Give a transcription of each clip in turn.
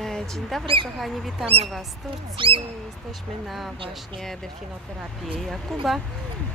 E, Dzień dobry kochani, witamy Was w Turcji. Jesteśmy na właśnie delfinoterapii Jakuba,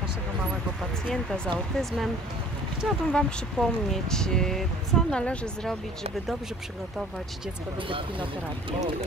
naszego małego pacjenta z autyzmem. Chciałabym Wam przypomnieć, e, co należy zrobić, żeby dobrze przygotować dziecko do delfinoterapii.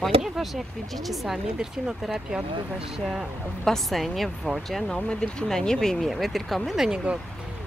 Ponieważ jak widzicie sami, delfinoterapia odbywa się w basenie, w wodzie. No my delfina nie wyjmiemy, tylko my do niego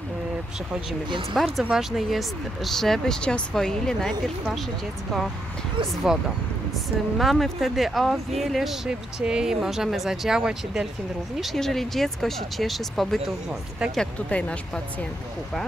e, przychodzimy, więc bardzo ważne jest, żebyście oswoili najpierw Wasze dziecko z wodą. Mamy wtedy o wiele szybciej, możemy zadziałać delfin również, jeżeli dziecko się cieszy z pobytu w wodzie. Tak jak tutaj nasz pacjent Kuba,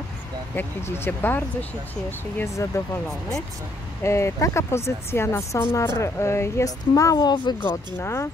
jak widzicie, bardzo się cieszy, jest zadowolony. E, Taka pozycja na sonar e, jest mało wygodna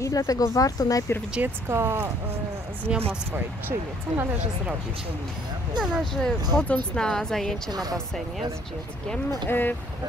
i dlatego warto najpierw dziecko z nią oswoić. Czyli co należy zrobić? Należy chodząc na zajęcie na basenie z dzieckiem e,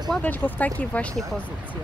układać go w takiej właśnie pozycji.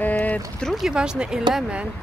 E, Drugi ważny element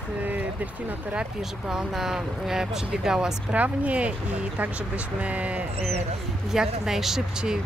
e, delfinoterapii, żeby ona przebiegała sprawnie i tak, żebyśmy jak najszybciej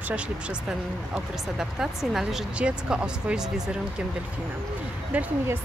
przeszli przez ten okres adaptacji, należy dziecko oswoić z wizerunkiem delfina. Delfin jest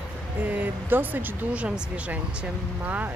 dosyć dużym zwierzęciem, ma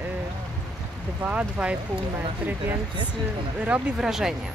2-2,5 metry, więc y, robi wrażenie.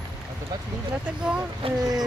I dlatego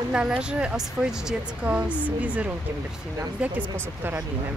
y, należy oswoić dziecko z wizerunkiem delfina. W jaki sposób to robimy?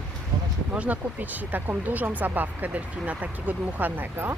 Można kupić taką dużą zabawkę delfina, takiego dmuchanego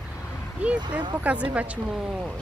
i y, pokazywać mu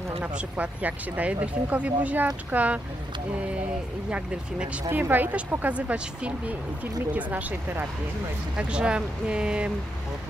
no, na przykład jak się daje delfinkowi buziaczka, y, jak delfinek śpiewa i też pokazywać filmi, filmiki z naszej terapii. Także y,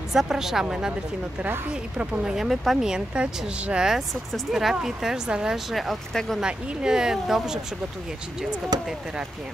zapraszamy na delfinoterapię i proponujemy pamiętać, że sukces terapii też zależy od tego, na ile dobrze przygotujecie dziecko do tej terapii.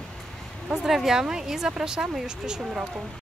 Pozdrawiamy i zapraszamy już w przyszłym roku.